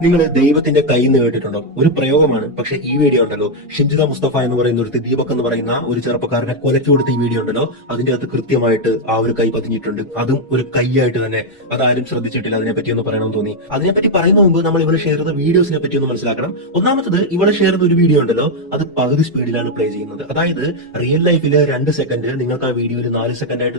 നിങ്ങൾ ദൈവത്തിന്റെ കൈ എന്ന് കേട്ടിട്ടുണ്ടോ ഒരു പ്രയോഗമാണ്. പക്ഷെ ഈ വീഡിയോ ഉണ്ടല്ലോ. ഷിംജിത മുസ്തഫ എന്ന് പറയുന്ന ഒരു ദീപക് എന്ന് പറയുന്ന ഒരു ചെറുപ്പക്കാരനെ കൊലച്ചു കൊടുത്ത ഈ വീഡിയോ ഉണ്ടല്ലോ. അതിന്റെ അകത്ത് കൃത്യമായിട്ട് ആ ഒരു കൈ പതിഞ്ഞിട്ടുണ്ട്. അതും ഒരു കൈയായിട്ട് തന്നെ. അതാരും ശ്രദ്ധിച്ചിട്ടില്ല അതിനെ പറ്റി ഒന്ന് പറയണമെന്ന് തോന്നി. അതിനെപ്പറ്റി പറയുന്ന മുമ്പ് നമ്മൾ ഇവിടെ ഷെയർ ചെയ്ത വീഡിയോസിനെ പറ്റി ഒന്ന് മനസ്സിലാക്കണം. ഒന്നാമത്തത് ഇവിടെ ഷെയർ ചെയ്ത ഒരു വീഡിയോ ഉണ്ടല്ലോ. അത് പകുതി സ്പീഡിലാണ് പ്ലേ ചെയ്യുന്നത്. അതായത് റിയൽ ലൈഫിൽ രണ്ട് സെക്കൻഡ് നിങ്ങൾക്ക് ആ വീഡിയോയിൽ നാല് സെക്കൻഡ് ആയിട്ട്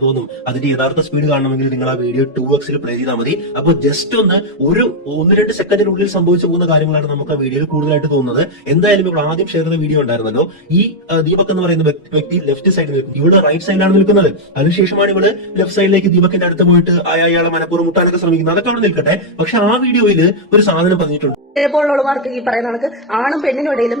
തോന്നും. അതിന്റെ യഥാർത്ഥ സ്പീഡ് കാണണമെങ്കിൽ നിങ്ങൾ ആ വീഡിയോ ടു എക്സിൽ പ്ലേ ചെയ്താൽ മതി. അപ്പോൾ ജസ്റ്റ് ഒന്ന് ഒരു ഒന്ന് രണ്ട് സെക്കൻഡിനുള്ളിൽ സംഭവിച്ചു പോകുന്ന കാര്യങ്ങളാണ് നമുക്ക് ആ വീഡിയോയിൽ കൂടുതലായിട്ട് തോന്നുന്നത്. എന്തായാലും ഇവിടെ ആദ്യം ഷെയർ ചെയ്ത വീഡിയോ ഉണ്ടായിരുന്നല്ലോ. ഈ ദീപക് എന്ന് പറയുന്ന വ്യക്തി- ലെഫ്റ്റ് സൈഡിൽ നിൽക്കും ഇവിടെ റൈറ്റ് സൈഡിലാണ് നിൽക്കുന്നത്. അതിനുശേഷമാണ് ഇവിടെ ലെഫ്റ്റ് സൈഡിലേക്ക് ദീപക്കിന്റെ അടുത്ത് പോയിട്ട് അയാളെ മനപ്പൂർവം മുട്ടാനൊക്കെ ശ്രമിക്കുന്നത്. അതൊക്കെ അവിടെ നിൽക്കട്ടെ. പക്ഷെ ആ വീഡിയോയിൽ ഒരു സാധനം പറഞ്ഞിട്ടുണ്ട് ഇതേപോലുള്ളവർക്ക് ഈ പറയുന്ന കണക്ക് ആണും പെണ്ണിനും ഇടയിലും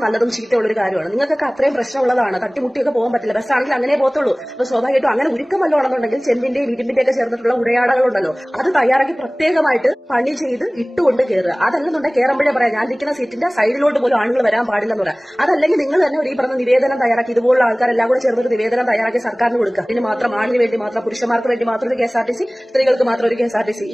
നല്ലതും ചീത്തയുള്ള ഒരു കാര്യമാണ്. നിങ്ങൾക്കൊക്കെ അത്രയും പ്രശ്നമുള്ളതാണ്. തട്ടിമുട്ടിയൊക്കെ പോകാൻ പറ്റില്ല. ബസ് ആണെങ്കിൽ അങ്ങനെ പോകത്തുള്ളൂ. അപ്പൊ സ്വാഭാവികമായിട്ടും അങ്ങനെ ഉരുക്കമല്ലോ ആണെന്നുണ്ടെങ്കിൽ ചെമ്പിന്റെയും ഇരുമ്പിന്റെ ഒക്കെ ചേർന്നിട്ടുള്ള ഉടയാടകളുണ്ടല്ലോ അത് തയ്യാറാക്കി പ്രത്യേകമായിട്ട് പണി ചെയ്ത് ഇട്ടുകൊണ്ട് കയറുക അതല്ലെന്നുണ്ടെങ്കിൽ കയറുമ്പോഴേ പറയാം ഞാൻ ഇരിക്കുന്ന സീറ്റിന്റെ സൈഡിലോട്ട് പോലും ആളുകൾ വരാൻ പാടില്ലെന്ന് പറയാം. അതല്ലെങ്കിൽ നിങ്ങൾ തന്നെ ഒരു ഈ പറഞ്ഞ നിവേദനം തയ്യാറാക്കി ഇതുപോലുള്ള ആൾക്കാരെല്ലാം കൂടെ ചേർന്നൊരു നിവേദനം തയ്യാറാക്കി സർക്കാരിന് കൊടുക്കുക. അതിന് മാത്രം ആണിന് വേണ്ടി മാത്രം പുരുഷന്മാർക്ക് വേണ്ടി മാത്രം ഒരു K S R T C സ്ത്രീകൾക്ക് മാത്രം ഒരു K S R T C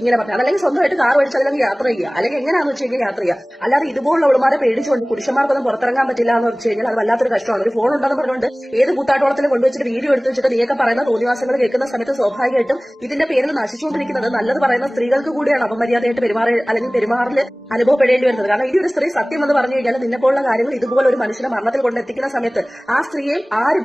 ഇങ്ങനെ പറഞ്ഞു. അതല്ലെങ്കിൽ സ്വന്തമായിട്ട് കാർ മേടിച്ച് യാത്ര ചെയ്യുക. അല്ലെങ്കിൽ എങ്ങനെയാണെന്ന് വെച്ച് കഴിഞ്ഞാൽ യാത്ര ചെയ്യുക. അല്ലാതെ ഇതുപോലുള്ള ഉള്ളമാരെ പേടിച്ചുകൊണ്ട് പുരുഷന്മാർക്കൊന്നും പുറത്തിറങ്ങാൻ പറ്റില്ല എന്ന് വെച്ച് കഴിഞ്ഞാൽ അത് വല്ലാത്തൊരു കഷ്ടമാണ്. ഒരു ഫോൺ ഉണ്ടെന്ന് പറഞ്ഞുകൊണ്ട് ഏത് കൂത്താട്ടോളത്തിൽ കൊണ്ടുവച്ചിട്ട് വീഡിയോ എടുത്ത് വെച്ചിട്ട് നീയൊക്കെ പറയുന്ന തോന്നിവാസങ്ങൾ കേൾക്കുന്ന സമയത്ത് സ്വാഭാവികമായിട്ടും ഇതിന്റെ പേരിൽ നശിച്ചുകൊണ്ടിരിക്കുന്നത് നല്ലത് പറയുന്ന സ്ത്രീകൾക്ക് കൂടിയാണ് അപമര്യാദയായിട്ട് പെരുമാറി അല്ലെങ്കിൽ പെരുമാറിൽ അനുഭവപ്പെടേണ്ടി വരുന്നത്. കാരണം ഈ ഒരു സ്ത്രീ സത്യം എന്ന് പറഞ്ഞു കഴിഞ്ഞാൽ നിന്നെപ്പോലുള്ള കാര്യങ്ങൾ ഇതുപോലെ ഒരു മനുഷ്യനെ മരണത്തിൽ കൊണ്ടെത്തിക്കുന്ന സമയത്ത് ആ സ്ത്രീയെ ആരും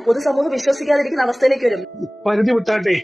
പൊതുസമൂഹം വിശ്വസിക്കാതിരിക്കുന്ന അവസ്ഥയിലേക്ക് വരും. പരിധി വിട്ടാട്ടെ.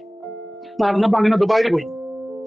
നടന്നപ്പോ അങ്ങനെ ദുബായിൽ പോയി.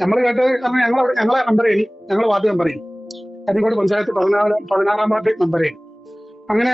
നമ്മൾ കേട്ടത് കാരണം ഞങ്ങൾ ഞങ്ങളെ നമ്പറേനി ഞങ്ങൾ വാർഡ് അതിനോട് അരിക്കോട് പഞ്ചായത്ത് പതിനാല് പതിനാറാം വാർഡ് നമ്പറേ അങ്ങനെ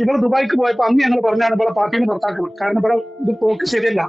ഇവർ ദുബായിക്ക് പോയപ്പോ അന്ന് ഞങ്ങൾ പറഞ്ഞാണ് ഇവിടെ പാർട്ടിയിൽ നിന്ന് പുറത്താക്കണം. കാരണം ഇവിടെ ഇത് പോക്ക് ശരിയല്ല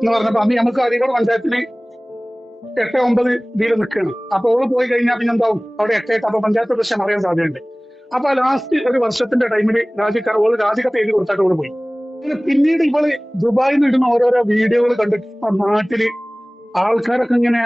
എന്ന് പറഞ്ഞപ്പോ അന്ന് നമുക്ക് അതിനോട് പഞ്ചായത്തിന് എട്ട് ഒമ്പത് ഇതിൽ നിൽക്കുകയാണ്. അപ്പൊ ഓൾ പോയി കഴിഞ്ഞാൽ പിന്നെ എന്താവും? അവിടെ എട്ട് അപ്പൊ പഞ്ചായത്ത് പ്രശ്നം അറിയാൻ സാധ്യതയുണ്ട്. അപ്പൊ ലാസ്റ്റ് ഒരു വർഷത്തിന്റെ ടൈമിൽ രാജിക്കാർ ഓൾ രാജിക്കത്ത് എഴുതി കൊടുത്തിട്ട് ഓൾ പോയി. പിന്നെ പിന്നീട് ഇവൾ ദുബായിൽ നിന്ന് ഇടുന്ന ഓരോരോ വീഡിയോകൾ കണ്ടിട്ട് നാട്ടിൽ ആൾക്കാരൊക്കെ ഇങ്ങനെ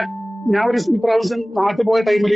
ഞാൻ ഒരു പ്രാവശ്യം നാട്ടിൽ പോയ ടൈമിൽ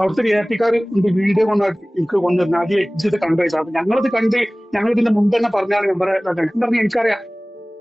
അവിടുത്തെ റിയാറ്റിക്കാർ വീഡിയോ കൊണ്ടാക്കി എനിക്ക് കൊണ്ടുവരുന്നത് ആദ്യം എജ്ജിത് കണ്ടു സാർ. ഞങ്ങളത് കണ്ട് ഞങ്ങൾ ഇതിന്റെ മുമ്പ് തന്നെ പറഞ്ഞാൽ മെമ്പറെ എന്താ എനിക്കറിയാം.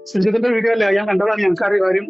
സുജിത്തിന്റെ വീഡിയോ അല്ല? ഞാൻ കണ്ടതാണ് ഞങ്ങൾക്കറിയാം കാര്യം.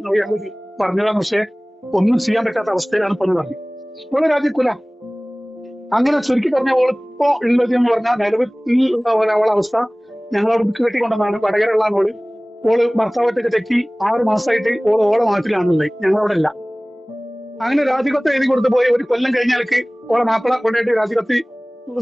പറഞ്ഞതാണ്. പക്ഷെ ഒന്നും ചെയ്യാൻ പറ്റാത്ത അവസ്ഥയിലാണ് ഇപ്പൊ ഇപ്പോഴും ഇവിടെ രാജിക്കൂല അങ്ങനെ ചുരുക്കി പറഞ്ഞ ഓളിപ്പോ ഉള്ളത് എന്ന് പറഞ്ഞാൽ നിലവിൽ ഉള്ള അവളെ അവസ്ഥ ഞങ്ങൾ അവിടെ കെട്ടിക്കൊണ്ടെന്നാണ് വടകരയുള്ള ഓൾ. ഓൾ ഭർത്താവത്തൊക്കെ തെറ്റി ആറ് മാസമായിട്ട് ഓൾ ഓളെ മാറ്റിലാണുള്ളത് ഞങ്ങളവിടെ അല്ല അങ്ങനെ രാജികത്ത് എഴുതി കൊടുത്തു പോയി. ഒരു കൊല്ലം കഴിഞ്ഞാൽക്ക് ഓളെ മാപ്പിള കൊണ്ടുപോയിട്ട് രാജികത്ത്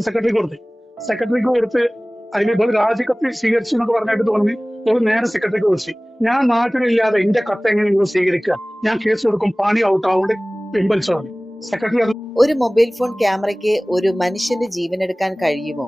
സെക്രട്ടറിക്ക് കൊടുത്തു. സെക്രട്ടറിക്ക് കൊടുത്ത് അതിന് ഇപ്പോൾ രാജികത്ത് സ്വീകരിച്ചു എന്നൊക്കെ പറഞ്ഞിട്ട് തോന്നി ഓൾ നേരെ സെക്രട്ടറിക്ക് വിളിച്ചു ഞാൻ നാട്ടിലില്ലാതെ എന്റെ കത്ത് എങ്ങനെ നിങ്ങൾ സ്വീകരിക്കുക? ഞാൻ കേസ് കൊടുക്കും പണി ഔട്ട് ആവുകൊണ്ട് പിൻവലിച്ചതാണ് സെക്രട്ടറി ഒരു മൊബൈൽ ഫോൺ ക്യാമറയ്ക്ക് ഒരു മനുഷ്യന്റെ ജീവൻ എടുക്കാൻ കഴിയുമോ?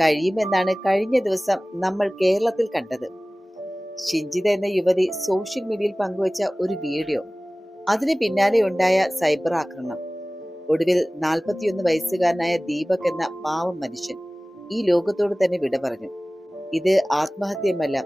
കഴിയുമെന്നാണ് കഴിഞ്ഞ ദിവസം നമ്മൾ കേരളത്തിൽ കണ്ടത്. ഷിഞ്ചിത എന്ന യുവതി സോഷ്യൽ മീഡിയയിൽ പങ്കുവച്ച ഒരു വീഡിയോ അതിന് പിന്നാലെ ഉണ്ടായ സൈബർ ആക്രമണം. ഒടുവിൽ നാൽപ്പത്തിയൊന്ന് വയസ്സുകാരനായ ദീപക് എന്ന പാവം മനുഷ്യൻ ഈ ലോകത്തോട് തന്നെ വിട പറഞ്ഞു. ഇത് ആത്മഹത്യമല്ല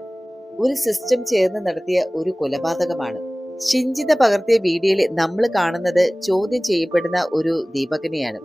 ഒരു സിസ്റ്റം ചേർന്ന് നടത്തിയ ഒരു കൊലപാതകമാണ്. ഷിഞ്ചിത പകർത്തിയ വീഡിയോയിൽ നമ്മൾ കാണുന്നത് ചോദ്യം ചെയ്യപ്പെടുന്ന ഒരു ദീപകനെയാണ്.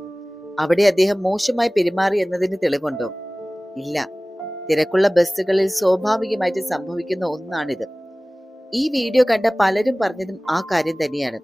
അവിടെ അദ്ദേഹം മോശമായി പെരുമാറി എന്നതിന് തെളിവുണ്ടോ? ഇല്ല. തിരക്കുള്ള ബസ്സുകളിൽ സ്വാഭാവികമായിട്ട് സംഭവിക്കുന്ന ഒന്നാണിത്. ഈ വീഡിയോ കണ്ട പലരും പറഞ്ഞതും ആ കാര്യം തന്നെയാണ്.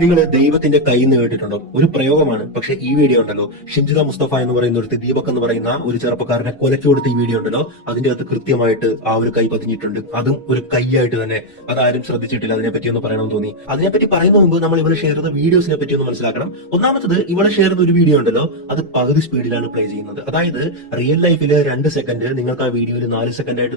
നിങ്ങൾ ദൈവത്തിന്റെ കൈ കേട്ടിട്ടുണ്ടോ ഒരു പ്രയോഗമാണ്. പക്ഷെ ഈ വീഡിയോ ഉണ്ടല്ലോ. ഷിംജിത മുസ്തഫ എന്ന് പറയുന്ന ഒരു ദീപക് എന്ന് പറയുന്ന ഒരു ചെറുപ്പക്കാരനെ കൊലച്ചു കൊടുത്ത ഈ വീഡിയോ ഉണ്ടല്ലോ. അതിന്റെ അകത്ത് കൃത്യമായിട്ട് ആ ഒരു കൈ പതിഞ്ഞിട്ടുണ്ട്. അതും ഒരു കൈയായിട്ട് തന്നെ. അതാരും ശ്രദ്ധിച്ചിട്ടില്ല അതിനെപ്പറ്റി ഒന്ന് പറയണമെന്ന് തോന്നി. അതിനെപ്പറ്റി പറയുന്ന മുമ്പ് നമ്മൾ ഇവിടെ ഷെയർ ചെയ്ത വീഡിയോസിനെ പറ്റി ഒന്ന് മനസ്സിലാക്കണം. ഒന്നാമത്തത് ഇവിടെ ഷെയർ ചെയ്ത ഒരു വീഡിയോ ഉണ്ടല്ലോ. അത് പകുതി സ്പീഡിലാണ് പ്ലേ ചെയ്യുന്നത്. അതായത് റിയൽ ലൈഫിൽ രണ്ട് സെക്കൻഡ് നിങ്ങൾക്ക് ആ വീഡിയോയിൽ നാല് സെക്കൻഡ് ആയിട്ട്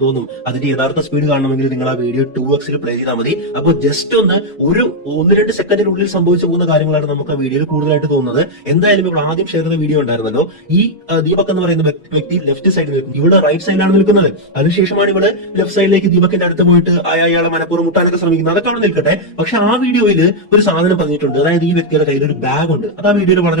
തോന്നും. അതിന്റെ യഥാർത്ഥ സ്പീഡ് കാണണമെങ്കിൽ നിങ്ങൾ ആ വീഡിയോ ടു എക്സിൽ പ്ലേ ചെയ്താൽ മതി. അപ്പോൾ ജസ്റ്റ് ഒന്ന് ഒരു ഒന്ന് രണ്ട് സെക്കൻഡിനുള്ളിൽ സംഭവിച്ചു പോകുന്ന കാര്യങ്ങളാണ് നമുക്ക് ആ വീഡിയോയിൽ കൂടുതലായിട്ട് തോന്നുന്നത്. എന്തായാലും ഇവിടെ ആദ്യം ഷെയർ ചെയ്ത വീഡിയോ ഉണ്ടായിരുന്നല്ലോ. ഈ ദീപക് എന്ന് പറയുന്ന വ്യക്തി- ലെഫ്റ്റ് സൈഡിൽ നിൽക്കും ഇവിടെ റൈറ്റ് സൈഡിലാണ് നിൽക്കുന്നത്. അതിനുശേഷമാണ് ഇവിടെ ലെഫ്റ്റ് സൈഡിലേക്ക് ദീപകിന്റെ അടുത്ത് പോയിട്ട് അയാ- അയാളെ മനഃപൂർവം മുട്ടാനൊക്കെ ശ്രമിക്കുന്നത്. അതൊക്കെ അവിടെ നിൽക്കട്ടെ. പക്ഷെ ആ വീഡിയോയിൽ ഒരു സാധനം പറഞ്ഞിട്ടുണ്ട് അതായത് ഈ വ്യക്തിയുടെ കയ്യിൽ ഒരു ബാഗ് ഉണ്ട്. അത് ആ വീഡിയോയിൽ വളരെ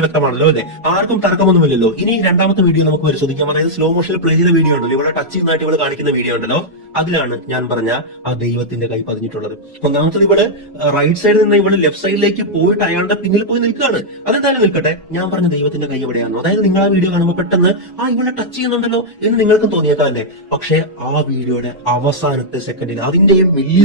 വ്യക്തമാണല്ലോ അല്ലെ? ആർക്കും തർക്കമൊന്നുമില്ലല്ലോ. ഇനി രണ്ടാമത്തെ വീഡിയോ നമുക്ക് പരിശോധിക്കാം. അതായത് സ്ലോ മോഷനിൽ പ്ലേ ചെയ്ത വീഡിയോ ഉണ്ടല്ലോ. ഇവിടെ ടച്ച് ചെയ്യുന്നതായിട്ട് ഇവിടെ കാണിക്കുന്ന വീഡിയോ ഉണ്ടല്ലോ. അതിലാണ് ഞാൻ പറഞ്ഞ ആ ദൈവത്തിന്റെ കൈ പതിഞ്ഞിട്ടുള്ളത്. ഒന്നാമത്തത് ഇവിടെ റൈറ്റ് സൈഡിൽ നിന്ന് ഇവിടെ ലെഫ്റ്റ് സൈഡിലേക്ക് പോയിട്ട് അയാളുടെ പിന്നിൽ പോയി നിൽക്കുകയാണ്. അതെന്തായാലും നിൽക്കട്ടെ. ഞാൻ പറഞ്ഞ ദൈവത്തിന്റെ കൈ എവിടെയാണോ? അതായത് നിങ്ങൾ ആ വീഡിയോ കാണുമ്പോൾ പെട്ടെന്ന് ആ ഇവിടെ ടച്ച് ചെയ്യുന്നുണ്ടല്ലോ എന്ന് നിങ്ങൾക്കും തോന്നിയേക്കാം അല്ലേ? പക്ഷേ ആ വീഡിയോയുടെ അവസാനത്തെ സെക്കൻഡിൽ അതിന്റെയും മില്ലി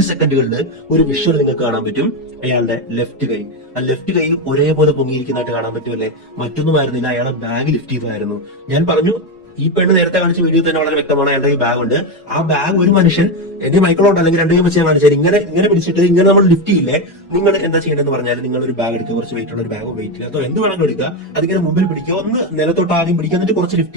സെക്കൻഡുകളിൽ ഒരു വിഷ്വൽ നിങ്ങൾക്ക് കാണാൻ പറ്റും. അയാളുടെ ലെഫ്റ്റ് കൈ. ആ ലെഫ്റ്റ് കൈ ഒരേപോലെ പൊങ്ങിയിരിക്കുന്നതായിട്ട് കാണാൻ പറ്റുമല്ലേ മറ്റൊന്നുമായിരുന്നില്ല. അയാളെ ബാഗ് ലിഫ്റ്റ് ചെയ്തായിരുന്നു ഞാൻ പറഞ്ഞു ഈ പെണ്ണ് നേരത്തെ കാണിച്ച വീഡിയോ തന്നെ വളരെ വ്യക്തമാണ്. അയാളുടെ ഈ ബാഗ് ഉണ്ട്. ആ ബാഗ് ഒരു മനുഷ്യൻ എന്റെ മൈക്രോണ്ട് അല്ലെങ്കിൽ രണ്ടു ഞാൻ കാണിച്ചാൽ ഇങ്ങനെ ഇങ്ങനെ പിടിച്ചിട്ട് ഇങ്ങനെ നമ്മൾ ലിഫ്റ്റ് ഇല്ലേ നിങ്ങൾ എന്താ ചെയ്യേണ്ടതെന്ന് പറഞ്ഞാൽ നിങ്ങൾ ഒരു ബാഗ് എടുക്കുക. കുറച്ച് വെയിറ്റ് ഉള്ള ഒരു ബാഗ് വെയിറ്റ് അതോ എന്ത് വേണമെങ്കിലും എടുക്കുക. അതിങ്ങനെ മുമ്പിൽ പിടിക്കുക. ഒന്ന് നിലത്തോട്ട് ആദ്യം പിടിക്കുക. എന്നിട്ട് കുറച്ച് ലിഫ്റ്റ്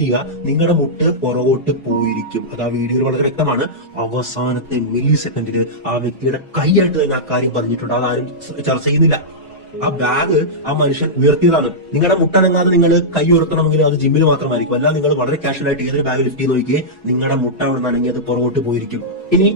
ചെയ്യുക. നിങ്ങളുടെ മുട്ട് പുറകോട്ട് പോയിരിക്കും. അത് ആ വീഡിയോയിൽ വളരെ വ്യക്തമാണ്. അവസാനത്തെ മില്ലി സെക്കൻഡിൽ ആ വ്യക്തിയുടെ കൈയായിട്ട് തന്നെ ആ കാര്യം പറഞ്ഞിട്ടുണ്ട് അതാരും ചർച്ച ചെയ്യുന്നില്ല. ആ ബാഗ് ആ മനുഷ്യൻ ഉയർത്തിയതാണ്. നിങ്ങളുടെ മുട്ടനങ്ങാതെ നിങ്ങൾ കൈ ഉയർത്തണമെങ്കിൽ അത് ജിമ്മിൽ മാത്രമായിരിക്കും. അല്ല നിങ്ങൾ വളരെ കാഷ്വൽ ആയിട്ട് ഏതൊരു ബാഗ് ലിഫ്റ്റ് ചെയ്ത് നോക്കിയേ നിങ്ങളുടെ മുട്ട അവിടെ നിന്നാണെങ്കിൽ അത് പുറകോട്ട് പോയിരിക്കും. ഇനി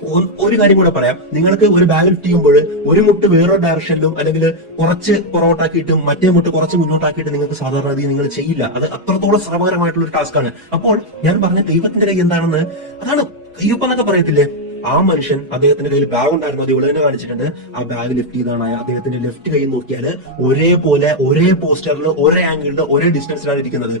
ഒരു കാര്യം കൂടെ പറയാം. നിങ്ങൾക്ക് ഒരു ബാഗ് ലിഫ്റ്റ് ചെയ്യുമ്പോൾ ഒരു മുട്ട് വേറൊരു ഡയറക്ഷനിലും അല്ലെങ്കിൽ കുറച്ച് പുറകോട്ടാക്കിയിട്ടും മറ്റേ മുട്ട് കുറച്ച് മുന്നോട്ടാക്കിയിട്ട് നിങ്ങൾക്ക് സാധാരണ രീതിയിൽ നിങ്ങൾ ചെയ്യില്ല. അത് അത്രത്തോളം ശ്രമകരമായിട്ടുള്ള ഒരു ടാസ്ക് ആണ്. അപ്പോൾ ഞാൻ പറഞ്ഞ ദൈവത്തിന്റെ കൈ എന്താണെന്ന്? അതാണ് കയ്യൊപ്പം പറയത്തില്ലേ? ആ മനുഷ്യൻ അദ്ദേഹത്തിന്റെ കയ്യിൽ ബാഗ് ഉണ്ടായിരുന്നു. അത് ഇവിടെ തന്നെ കാണിച്ചിട്ടുണ്ട്. ആ ബാഗ് ലിഫ്റ്റ് ചെയ്താണ് അദ്ദേഹത്തിന്റെ ലെഫ്റ്റ് കൈ നോക്കിയാൽ ഒരേപോലെ ഒരേ പോസ്റ്ററിൽ ഒരേ ആംഗിളിൽ ഒരേ ഡിസ്റ്റൻസിലാണ് ഇരിക്കുന്നത്.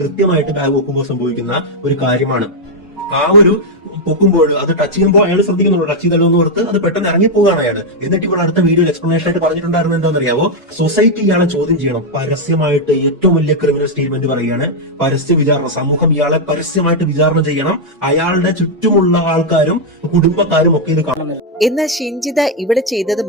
കൃത്യമായിട്ട് ബാഗ് വെക്കുമ്പോൾ സംഭവിക്കുന്ന ഒരു കാര്യമാണ്. ആ ഒരു പൊക്കുമ്പോൾ അത് ടച്ച് ചെയ്യുമ്പോൾ അയാൾ ശ്രദ്ധിക്കുന്നുണ്ട്? ടച്ച് ചെയ്തല്ലോ എന്ന് ഓർത്ത് അത് പെട്ടെന്ന് ഇറങ്ങി പോവുകയാണ് അയാൾ എന്നിട്ട് ഇപ്പോൾ അടുത്ത വീഡിയോയിൽ എക്സ്പ്ലനേഷൻ ആയിട്ട് പറഞ്ഞിട്ടുണ്ടായിരുന്നു എന്താണെന്നറിയാവോ? സൊസൈറ്റി ഇയാളെ ചോദ്യം ചെയ്യണം. പരസ്യമായിട്ട് ഏറ്റവും വലിയ ക്രിമിനൽ സ്റ്റേറ്റ്മെന്റ് പറയുകയാണ്. പരസ്യ വിചാരണ സമൂഹം ഇയാളെ പരസ്യമായിട്ട് വിചാരണ ചെയ്യണം. അയാളുടെ ചുറ്റുമുള്ള ആൾക്കാരും കുടുംബക്കാരും ഒക്കെ ഇത് കാണണം. എന്നാൽ ഷിഞ്ചിത ഇവിടെ ചെയ്തത്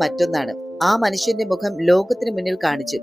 മറ്റൊന്നാണ്. ആ മനുഷ്യന്റെ മുഖം ലോകത്തിന് മുന്നിൽ കാണിച്ചു.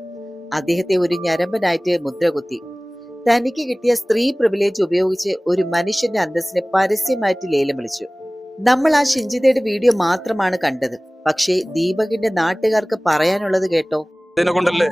അദ്ദേഹത്തെ ഒരു ഞരമ്പനായിട്ട് മുദ്രകുത്തി. തനിക്ക് കിട്ടിയ സ്ത്രീ പ്രിവിലേജ് ഉപയോഗിച്ച് ഒരു മനുഷ്യന്റെ അന്തസ്സിനെ പരസ്യമായിട്ട് ലേലം വിളിച്ചു. നമ്മൾ ആ ഷിഞ്ചിതയുടെ വീഡിയോ മാത്രമാണ് കണ്ടത്. പക്ഷേ ദീപകിന്റെ നാട്ടുകാർക്ക് പറയാനുള്ളത് കേട്ടോ? കൊണ്ടല്ലേ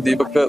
ദീപക്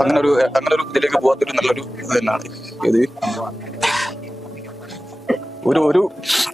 അങ്ങനെ ഒരു അങ്ങനെ ഒരു ഇതിലേക്ക് പോകാത്തൊരു നല്ലൊരു ഇത് തന്നെയാണ്. ഇത് ഒരു ഒരു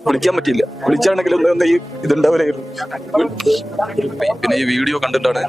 വിളിക്കാൻ പറ്റിയില്ല. വിളിച്ചാണെങ്കിൽ ഒന്ന് ഈ ഇതുണ്ടാവില്ലായിരുന്നു. പിന്നെ ഈ വീഡിയോ കണ്ടിട്ടാണ്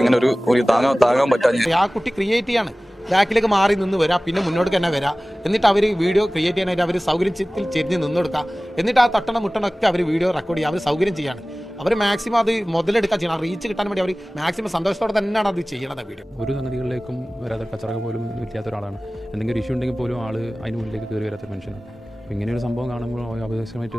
ഇങ്ങനെ ഒരു ഒരു താങ്ങാൻ താങ്ങാൻ പറ്റാഞ്ഞ. ആ കുട്ടി ക്രിയേറ്റ് ചെയ്യാണ്. ബാക്കിലേക്ക് മാറി നിന്ന് വരാം പിന്നെ മുന്നോട്ട് തന്നെ വരാം. എന്നിട്ട് അവർ വീഡിയോ ക്രിയേറ്റ് ചെയ്യാനായിട്ട് അവർ സൗകര്യത്തിൽ ചെരിഞ്ഞ് നിന്ന് കൊടുക്കുക എന്നിട്ട് ആ തട്ടണം മുട്ടണൊക്കെ അവർ വീഡിയോ റെക്കോർഡ് ചെയ്യുക അവർ സൗകര്യം ചെയ്യാണ്. അവർ മാക്സിമം അത് മുതലെടുക്കാൻ ചെയ്യണം റീച്ച് കിട്ടാൻ വേണ്ടി അവർ മാക്സിമം സന്തോഷത്തോടെ തന്നെയാണ് അത് ചെയ്യണത് വീഡിയോ. ഒരു സംഗതികളിലേക്കും വരാത്ത കച്ചറക പോലും ഇല്ലാത്ത ഒരാളാണ്. എന്തെങ്കിലും ഒരു ഇഷ്യൂ ഉണ്ടെങ്കിൽ പോലും ആൾ അതിന് മുന്നിലേക്ക് കയറി വരാത്ത മനുഷ്യനാണ്. അപ്പോൾ ഇങ്ങനെ ഒരു സംഭവം കാണുമ്പോൾ അപദേശമായിട്ട്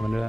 അവന്റെ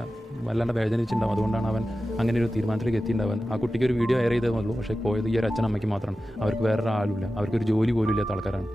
വല്ലാണ്ട് വേദനിച്ചിട്ടുണ്ടാവും. അതുകൊണ്ടാണ് അവൻ അങ്ങനെ ഒരു തീരുമാനത്തിലേക്ക് എത്തിയിട്ടുണ്ടാവാൻ ആ കുട്ടിക്ക് ഒരു വീഡിയോ എയർ ചെയ്തേ ഉള്ളൂ. പക്ഷേ പോയത് ഈ ഒരു അച്ഛൻ അമ്മയ്ക്ക് മാത്രമാണ്. അവർക്ക് വേറെ ആളുമില്ല അവർക്കൊരു ജോലി പോലും ഇല്ലാത്ത ആൾക്കാരാണ്.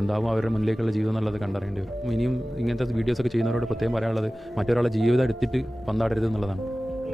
എന്താവും അവരുടെ മുന്നിലേക്കുള്ള ജീവിതം എന്നുള്ളത് കണ്ടറിയേണ്ടി വരും. ഇനിയും ഇങ്ങനത്തെ വീഡിയോസൊക്കെ ചെയ്യുന്നവരോട് പ്രത്യേകം പറയാനുള്ളത് മറ്റൊരാളെ ജീവിതം എടുത്തിട്ട് പന്താടരുത് എന്നുള്ളതാണ്.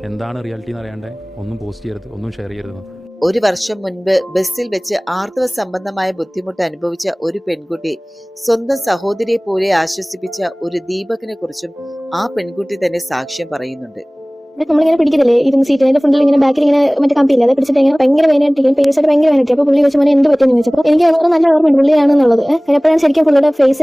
എന്താണ് റിയാലിറ്റി എന്ന് അറിയാണ്ട് ഒന്നും പോസ്റ്റ് ചെയ്യരുത് ഒന്നും ഷെയർ ചെയ്യരുത്. ഒരു വർഷം മുൻപ് ബസ്സിൽ വെച്ച് ആർത്തവ സംബന്ധമായ ബുദ്ധിമുട്ട് അനുഭവിച്ച ഒരു പെൺകുട്ടി സ്വന്തം സഹോദരിയെ പോലെ ആശ്വസിപ്പിച്ച ഒരു ദീപകിനെ കുറിച്ചും ആ പെൺകുട്ടി തന്നെ സാക്ഷ്യം പറയുന്നുണ്ട്. നമ്മളിങ്ങനെ പിടിക്കത്തില്ലേ? ഇരുന്ന് സീറ്റിന്റെ ഫ്രണ്ടിൽ ഇങ്ങനെ ബാക്കിൽ ഇങ്ങനെ മറ്റേ കമ്പിയില്ല അത് പിടിച്ചിട്ട് ഇങ്ങനെ ഭയങ്കര വേനായിട്ടിരിക്കും പേഴ്സ് ആയിട്ട് ഭയങ്കര വേനായിട്ട് അപ്പോൾ പുള്ളി ചോദിച്ചു മോനെ എന്ത് പറ്റിയെന്ന് ചോദിച്ചപ്പോൾ എനിക്ക് ഓർമ്മ നല്ല ഓർമ്മയുണ്ട് പുള്ളിയാണെന്നുള്ളത്. അപ്പോഴാണ് ശരിക്കും പുള്ളിയുടെ ഫേസ്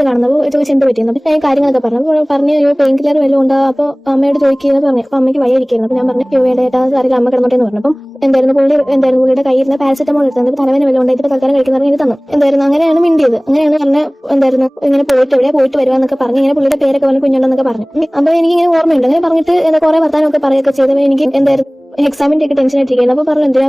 കാണുന്നത്. ചോദിച്ചു എന്ത് പറ്റിയെന്ന് അപ്പോൾ ഞാൻ കാര്യങ്ങളൊക്കെ പറഞ്ഞു. പറഞ്ഞു ഒരു പെയിൻ കില്ലർ വല്ലതും ഉണ്ടോ? അപ്പോൾ അമ്മയോട് ചോദിക്കുന്നത് പറഞ്ഞു. അപ്പോൾ അമ്മയ്ക്ക് വയ്യായിരിക്കുന്നു അപ്പോൾ ഞാൻ പറഞ്ഞു "അയ്യോ, വേണ്ട ഏട്ടാ സാറില്ല അമ്മ കിടന്നോട്ടെ എന്ന് പറഞ്ഞു. അപ്പം എന്തായിരുന്നു പുള്ളി എന്തായിരുന്നു പുള്ളിയുടെ കയ്യിൽ നിന്ന് പാരസെറ്റമോൾ എടുത്തത്? തലവേന വെള്ളം ഉണ്ടായിട്ട് തൽക്കാലം കഴിക്കുന്ന പറഞ്ഞ് തന്നു. എന്തായിരുന്നു? അങ്ങനെയാണ് മിണ്ടിയത്. അങ്ങനെയാണ് പറഞ്ഞ എന്തായിരുന്നു? ഇങ്ങനെ പോയിട്ട് എവിടെ പോയിട്ട് വരുവാന്നൊക്കെ പറഞ്ഞു ഇങ്ങനെ പുള്ളിയുടെ പേരൊക്കെ പറഞ്ഞു കുഞ്ഞുണ്ടെന്നൊക്കെ പറഞ്ഞു. അപ്പൊ എനിക്ക് ഇങ്ങനെ ഓർമ്മയുണ്ട്. അങ്ങനെ പറഞ്ഞിട്ട് എന്താ കുറെ വർത്താനമൊക്കെ പറയുകയൊക്കെ ചെയ്തപ്പോൾ എനിക്ക് എന്തായിരുന്നു? എക്സാമിന്റെ ഒക്കെ ടെൻഷൻ ആയിട്ടിരിക്കുന്നത് അപ്പോൾ പറഞ്ഞു എന്തിനാ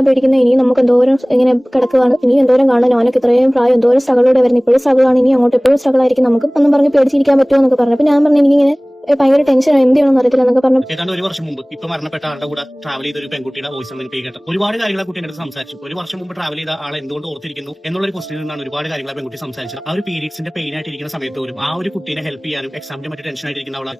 പേടിക്കുന്നത് ഇനി നമുക്ക് എന്തോരം ഇങ്ങനെ കിടക്കുവാണ്. ഇനി എന്തോരം കാണാൻ ഞാനൊക്കെ ഇത്രയും പ്രായം എന്തോരം സ്ട്രഗിലൂടെ വരുന്നത് ഇപ്പോഴും struggle ഇനി അങ്ങോട്ട് എപ്പോഴും സ്ട്രഗിൾ നമുക്ക് ഒന്നും പറഞ്ഞ് പേടിച്ചിരിക്കാൻ പറ്റുമോ? എന്നൊക്കെ പറഞ്ഞു. അപ്പോൾ ഞാൻ പറഞ്ഞു എനിക്കിങ്ങനെ ഭയങ്കര ടെൻഷൻ എന്ത് ചെയ്യണമെന്ന് അറിയത്തില്ല എന്നൊക്കെ പറഞ്ഞു ഏതാണ്ട് ഒരു വർഷം മുമ്പ് ഇപ്പൊ മരണപ്പെട്ട ആളുടെ കൂടെ ട്രാവൽ ചെയ്ത ഒരു പെൺകുട്ടിയുടെ വോയിസ് എനിക്ക് കേട്ടു ഒരുപാട് കാര്യങ്ങൾ ആ കുട്ടി സംസാരിച്ചു. ഒരു വർഷം മുമ്പ് ട്രാവൽ ചെയ്ത ആളെ എന്തുകൊണ്ട് ഓർത്തിരിക്കുന്നു എന്നുള്ള ഒരു ക്വസ്റ്റിൽ നിന്നാണ് ഒരുപാട് കാര്യങ്ങൾ പെൺകുട്ടി സംസാരിച്ചത്. ആ ഒരു പീരീഡ്സിന്റെ പെയിൻ ആയിട്ടിരിക്കുന്ന സമയത്ത് പോലും ആ ഒരു കുട്ടീനെ ഹെൽപ്പ് ചെയ്യാനും എക്സാമിന്റെ മറ്റു ടെൻഷൻ ആയിട്ടിരിക്കുന്ന അവളെ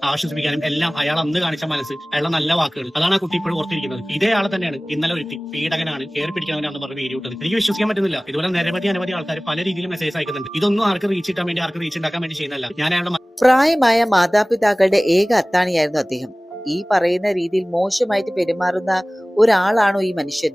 ആശ്വസിപ്പിക്കാനും എല്ലാം അയാൾ അന്ന് കാണിച്ച മനസ്സ് അയാളുടെ നല്ല വാക്കുകൾ. അതാണ് ആ കുട്ടി ഇപ്പോഴും ഓർത്തിരിക്കുന്നത്. ഇതേ ആളെ തന്നെയാണ് ഇന്നലെ ഒരു പീഡകനാണ് കയറി പിടിക്കാനാണ് പറഞ്ഞ വീഡിയോ ഇട്ടത്. എനിക്ക് വിശ്വസിക്കാൻ പറ്റുന്നില്ല. ഇതുപോലെ നിരവധി അനവധി ആൾക്കാർ പല രീതിയിൽ മെസ്സേജ് അയക്കുന്നുണ്ട്. ഇതൊന്നും ആർക്ക് റീച്ച് കിട്ടാൻ വേണ്ടി ആർക്ക് റീച്ച് ഉണ്ടാക്കാൻ വേണ്ടി ചെയ്യുന്നതല്ല. ഞാൻ അയാളുടെ പ്രായമായ മാതാപിതാക്കളുടെ ഏക അത്താണിയായിരുന്നു അദ്ദേഹം. ഈ പറയുന്ന രീതിയിൽ മോശമായിട്ട് പെരുമാറുന്ന ഒരാളാണോ ഈ മനുഷ്യൻ?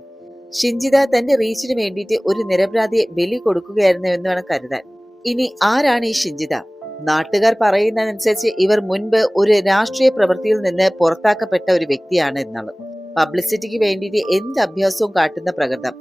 ഷിഞ്ചിത തന്റെ റീച്ചിന് വേണ്ടിയിട്ട് ഒരു നിരപരാധിയെ ബലി കൊടുക്കുകയായിരുന്നു എന്ന് വേണം കരുതാൻ. ഇനി ആരാണ് ഈ ഷിഞ്ചിത നാട്ടുകാർ പറയുന്നതനുസരിച്ച് ഇവർ മുൻപ് ഒരു രാഷ്ട്രീയ പ്രവൃത്തിയിൽ നിന്ന് പുറത്താക്കപ്പെട്ട ഒരു വ്യക്തിയാണ് എന്നുള്ളത്. പബ്ലിസിറ്റിക്ക് വേണ്ടിയിട്ട് എന്ത് അഭ്യാസവും കാട്ടുന്ന പ്രകൃതം.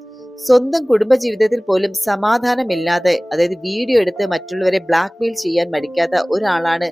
സ്വന്തം കുടുംബജീവിതത്തിൽ പോലും സമാധാനമില്ലാതെ അതായത് വീഡിയോ എടുത്ത് മറ്റുള്ളവരെ ബ്ലാക്ക്മെയിൽ ചെയ്യാൻ മടിക്കാത്ത ഒരാളാണ്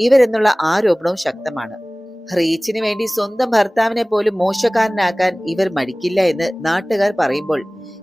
ഇവരെന്നുള്ള ആരോപണവും ശക്തമാണ്. റീച്ചിന് വേണ്ടി സ്വന്തം ഭർത്താവിനെ പോലും മോശക്കാരനാക്കാൻ ഇവർ മടിക്കില്ല എന്ന് നാട്ടുകാർ പറയുമ്പോൾ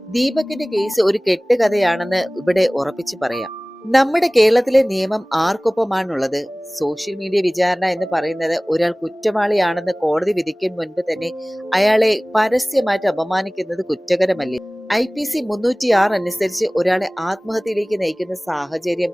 ദീപകിന്റെ കേസ് ഒരു കെട്ടുകഥയാണെന്ന് ഇവിടെ ഉറപ്പിച്ചു പറയാം. നമ്മുടെ കേരളത്തിലെ നിയമം ആർക്കൊപ്പമാണുള്ളത്? സോഷ്യൽ മീഡിയ വിചാരണ എന്ന് പറയുന്നത് ഒരാൾ കുറ്റവാളിയാണെന്ന് കോടതി വിധിക്കും മുൻപ് തന്നെ അയാളെ പരസ്യമായിട്ട് അപമാനിക്കുന്നത് കുറ്റകരമല്ലേ? ഐ പി സി മുന്നൂറ്റി ആറ് അനുസരിച്ച് ഒരാളെ ആത്മഹത്യയിലേക്ക് നയിക്കുന്ന സാഹചര്യം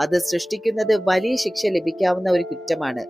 അത് സൃഷ്ടിക്കുന്നത് വലിയ ശിക്ഷ ലഭിക്കാവുന്ന ഒരു കുറ്റമാണ്.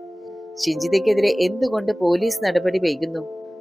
ഷിഞ്ചിതയ്ക്കെതിരെ എന്തുകൊണ്ട് പോലീസ് നടപടി വൈകുന്നു?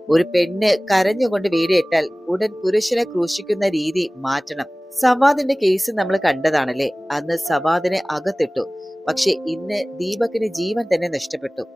ഒരു പെണ്ണ് കരഞ്ഞുകൊണ്ട് വീടിയിട്ടാൽ ഉടൻ പുരുഷനെ ക്രൂശിക്കുന്ന രീതി മാറ്റണം. സവാദിന്റെ കേസ് നമ്മൾ കണ്ടതാണല്ലേ? അന്ന് സവാദിനെ അകത്തിട്ടു. പക്ഷെ ഇന്ന് ദീപകിന് ജീവൻ തന്നെ നഷ്ടപ്പെട്ടു.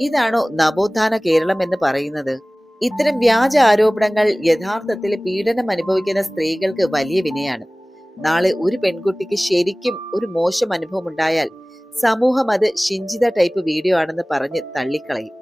ഇതാണോ നവോത്ഥാന കേരളം എന്ന് പറയുന്നത്? ഇത്തരം വ്യാജ ആരോപണങ്ങൾ യഥാർത്ഥത്തിൽ പീഡനം അനുഭവിക്കുന്ന സ്ത്രീകൾക്ക് വലിയ വിനയാണ്. നാളെ ഒരു പെൺകുട്ടിക്ക് ശരിക്കും ഒരു മോശം അനുഭവം ഉണ്ടായാൽ സമൂഹം അത് ശിഞ്ചിത ടൈപ്പ് വീഡിയോ ആണെന്ന് പറഞ്ഞ് തള്ളിക്കളയും.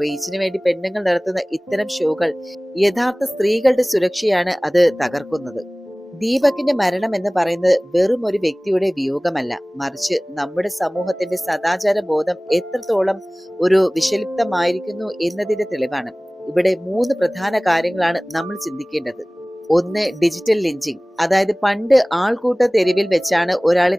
റീച്ചിന് വേണ്ടി പെണ്ണുങ്ങൾ നടത്തുന്ന ഇത്തരം ഷോകൾ യഥാർത്ഥ സ്ത്രീകളുടെ സുരക്ഷയാണ് അത് തകർക്കുന്നത്. ദീപകിന്റെ മരണം എന്ന് പറയുന്നത് വെറും ഒരു വ്യക്തിയുടെ വിയോഗമല്ല. മറിച്ച് നമ്മുടെ സമൂഹത്തിന്റെ സദാചാര ബോധം എത്രത്തോളം ഒരു വിഷലിപ്തമായിരിക്കുന്നു എന്നതിന്റെ തെളിവാണ്. ഇവിടെ മൂന്ന് പ്രധാന കാര്യങ്ങളാണ് നമ്മൾ ചിന്തിക്കേണ്ടത്. ഒന്ന് ഡിജിറ്റൽ ലിഞ്ചിങ് അതായത് പണ്ട് ആൾക്കൂട്ട തെരുവിൽ വെച്ചാണ് ഒരാളെ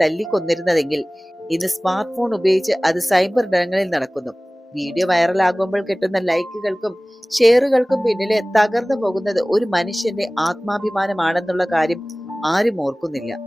തല്ലിക്കൊന്നിരുന്നതെങ്കിൽ ഇന്ന് സ്മാർട്ട് ഫോൺ ഉപയോഗിച്ച് അത് സൈബർ ഇടങ്ങളിൽ നടക്കുന്നു. വീഡിയോ വൈറലാകുമ്പോൾ കിട്ടുന്ന ലൈക്കുകൾക്കും ഷെയറുകൾക്കും പിന്നിലെ തകർന്നു പോകുന്നത് ഒരു മനുഷ്യന്റെ ആത്മാഭിമാനമാണെന്നുള്ള കാര്യം ആരും ഓർക്കുന്നില്ല.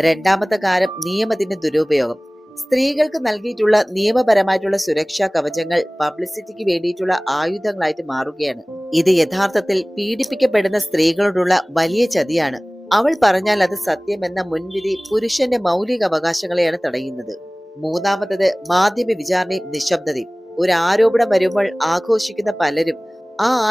രണ്ടാമത്തെ കാര്യം നിയമത്തിന്റെ ദുരുപയോഗം. സ്ത്രീകൾക്ക് നൽകിയിട്ടുള്ള നിയമപരമായിട്ടുള്ള സുരക്ഷാ കവചങ്ങൾ പബ്ലിസിറ്റിക്ക് വേണ്ടിയിട്ടുള്ള ആയുധങ്ങളായിട്ട് മാറുകയാണ്. ഇത് യഥാർത്ഥത്തിൽ പീഡിപ്പിക്കപ്പെടുന്ന സ്ത്രീകളോടുള്ള വലിയ ചതിയാണ്. അവൾ പറഞ്ഞാൽ അത് സത്യമെന്ന മുൻവിധി പുരുഷന്റെ മൗലിക അവകാശങ്ങളെയാണ് തടയുന്നത്. മൂന്നാമത്തത് മാധ്യമ വിചാരണയും നിശബ്ദതയും. ഒരു ആരോപണം വരുമ്പോൾ ആഘോഷിക്കുന്ന പലരും ആ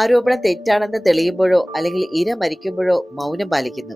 ആരോപണം തെറ്റാണെന്ന് തെളിയുമ്പോഴോ അല്ലെങ്കിൽ ഇര മരിക്കുമ്പോഴോ മൗനം പാലിക്കുന്നു.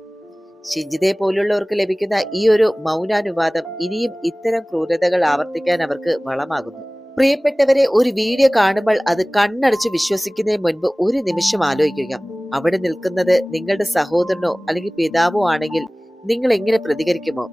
ഷിജിതയെ പോലുള്ളവർക്ക് ലഭിക്കുന്ന ഈ ഒരു മൗനാനുവാദം ഇനിയും ഇത്തരം ക്രൂരതകൾ ആവർത്തിക്കാൻ അവർക്ക് വളമാകുന്നു. പ്രിയപ്പെട്ടവരെ ഒരു വീഡിയോ കാണുമ്പോൾ അത് കണ്ണടച്ച് വിശ്വസിക്കുന്നതിന് മുൻപ് ഒരു നിമിഷം ആലോചിക്കുക. അവിടെ നിൽക്കുന്നത് നിങ്ങളുടെ സഹോദരനോ അല്ലെങ്കിൽ പിതാവോ ആണെങ്കിൽ നിങ്ങൾ എങ്ങനെ പ്രതികരിക്കുമോ?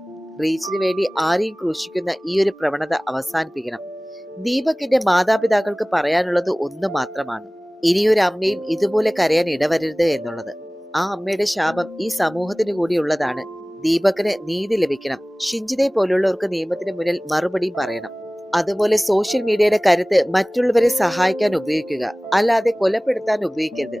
റീച്ചിന് വേണ്ടി ആരെയും ക്രൂശിക്കുന്ന ഈ ഒരു പ്രവണത അവസാനിപ്പിക്കണം. ദീപകിന്റെ മാതാപിതാക്കൾക്ക് പറയാനുള്ളത് ഒന്ന് മാത്രമാണ്. ഇനിയൊരു അമ്മയും ഇതുപോലെ കരയാൻ ഇടവരരുത് എന്നുള്ളത്. ആ അമ്മയുടെ ശാപം ഈ സമൂഹത്തിന് കൂടി ഉള്ളതാണ്. ദീപകിന് നീതി ലഭിക്കണം. ഷിഞ്ചിതെ പോലുള്ളവർക്ക് നിയമത്തിന് മുന്നിൽ മറുപടി പറയണം. അതുപോലെ സോഷ്യൽ മീഡിയയുടെ കരുത്ത് മറ്റുള്ളവരെ സഹായിക്കാൻ ഉപയോഗിക്കുക. അല്ലാതെ കൊലപ്പെടുത്താൻ ഉപയോഗിക്കരുത്.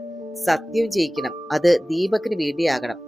സത്യം ജയിക്കണം. അത് ദീപകിന് വേണ്ടിയാകണം.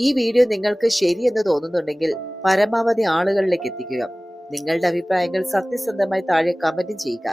ഈ വീഡിയോ നിങ്ങൾക്ക് ശരിയെന്ന് തോന്നുന്നുണ്ടെങ്കിൽ പരമാവധി ആളുകളിലേക്ക് എത്തിക്കുക. നിങ്ങളുടെ അഭിപ്രായങ്ങൾ സത്യസന്ധമായി താഴെ കമന്റ് ചെയ്യുക.